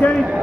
Gracias.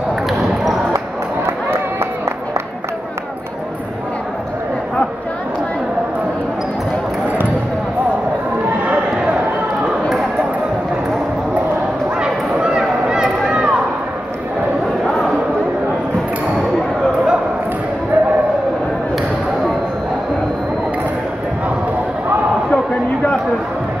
This.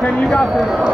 Ken, you got this.